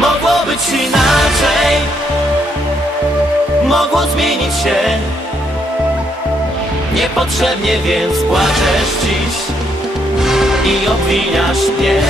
Mogło być inaczej. Mogło zmienić się. Niepotrzebnie więc płaczesz dziś I obwiniasz mnie.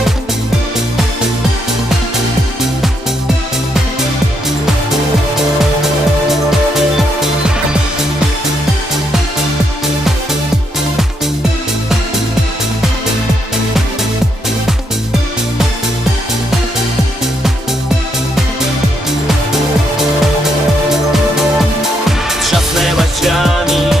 Miami.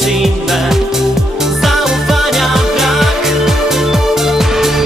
dziecinne Zaufania brak.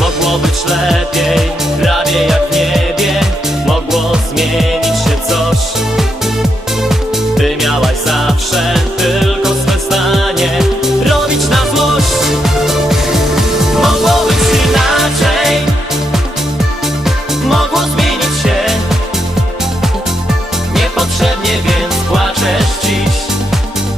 Mogło być lepiej, prawie jak w niebie. Mogło zmienić się coś Ty miałaś zawsze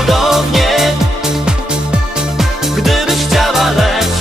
cudownie. Gdybyś chciała, lecz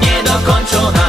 Niedokończona.